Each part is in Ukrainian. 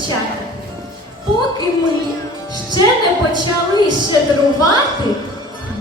дівчата, поки ми ще не почали щедрувати,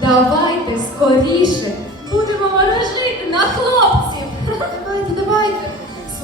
давайте скоріше будемо ворожити на хлопців. Давайте, давайте.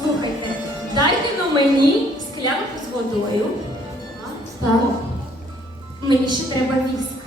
Слухайте, дайте на мені склянку з водою. Так. Мені ще треба віск.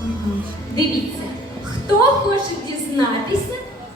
Ага. Дивіться, хто хоче дізнатися,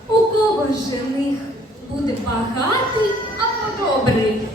у кого жених буде багатий добрий.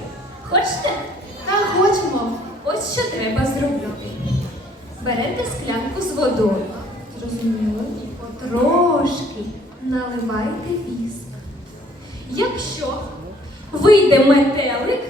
Хочете? Так, хочемо. Ось що треба зробити. Берете склянку з водою. Зрозуміло. Потрошки наливайте віск. Якщо вийде метелик,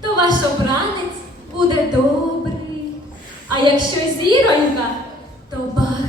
то ваш обранець буде добрий. А якщо зіронька, то багатий,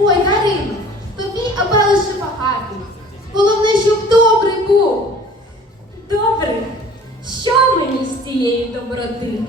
Ой, Карина, тобі аби лише багатий. Головне, щоб добрий був. Добре, що мені з цієї доброти?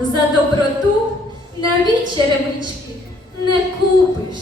За доброту нові черевички не купиш.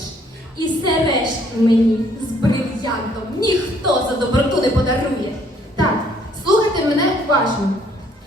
І сережки мені з брильянтом ніхто за доброту не подарує. Так, слухайте мене уважно.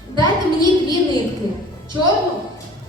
Дайте мені дві нитки. Чорну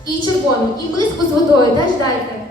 і червону. І миску з водою теж дайте.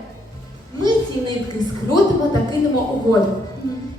Ми ці нитки скрутимо та кинемо у воду.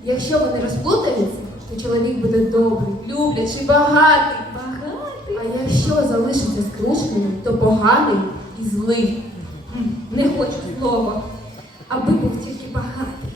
Якщо вони розплутаються, то чоловік буде добрий, люблячий, багатий. А якщо залишиться скрученим, то поганий і злий. Не хочу слова, аби був тільки багатий.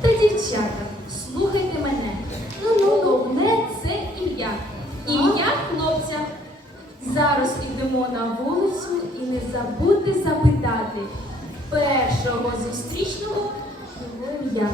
Та дівчата, слухайте мене. Ну, головне це ім'я. Ім'я хлопця. Зараз ідемо на вулицю і не забудьте запитати першого зустрічного його ім'я.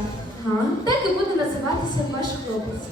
Так і буде називатися ваш хлопець.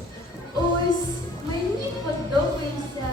Ось мені подобається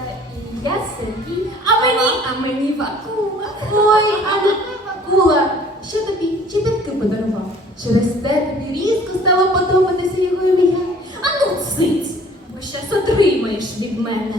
ім'я Сергій, а мені, а мені Вакула. Ой, а не Вакула, що тобі чепітки подарував? Через те тобі різко стало подобатися його ім'я. А ну циць, бо щас отримаєш від мене.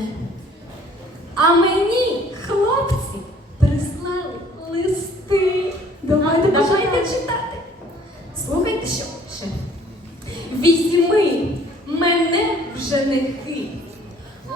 А мені хлопці прислали листи. Давайте Давайте читати. Слухайте, що пише. Візьми мене в женихи.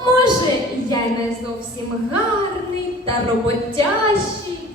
Може, я й не зовсім гарний та роботящий.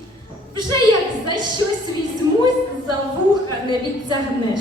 Вже як за щось візьмусь, за вуха не відтягнеш.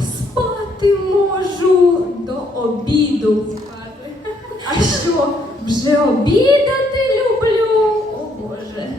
Спати можу до обіду. А що, вже обідати люблю? О Боже.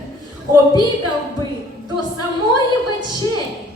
Обідав би до самої вечері,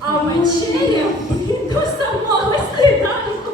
а вечеряв би до самого сніданку.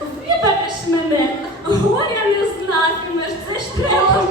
Вибереш мене, горя не знатимеш, це ж треба.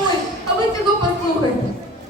Ой, а ви цього послухайте.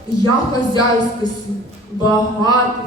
Я хазяйська сім, багатий,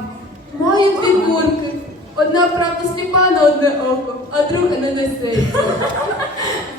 маю дві курки. Одна, правда, сліпа на одне око, а друга не несеться.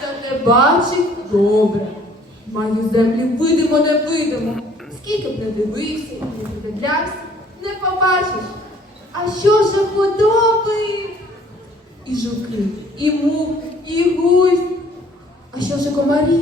Зате бачить добре. Маю землі видимо, не видимо. Скільки б не дивився, не придивлявся, не побачиш. А що ж худоби? І жуки, і муки, і гусь. А що ж комарі?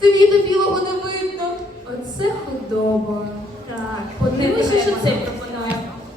Світу білого не видно. Оце худоба. Так, подивися, що це пропонує.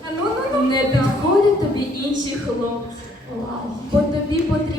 А ну, ну, ну. Не підходять тобі інші хлопці. Бо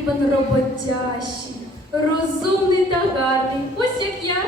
тобі роботящий, розумний та гарний. Ось як я.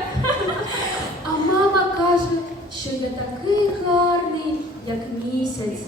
А мама каже, що я такий гарний, як місяць,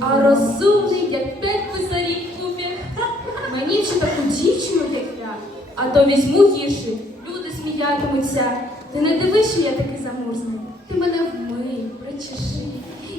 а розумний, як п'ять писарів купів. Мені ще таку дівчину, як я, а то візьму гірше. Люди сміятимуться. Ти не дивись, що я такий замурзаний. Ти мене вмий, причеши.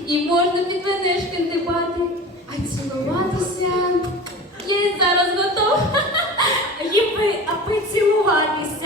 І можна під мене шкандибати, а цілуватися зараз готова їм аби цілуватися.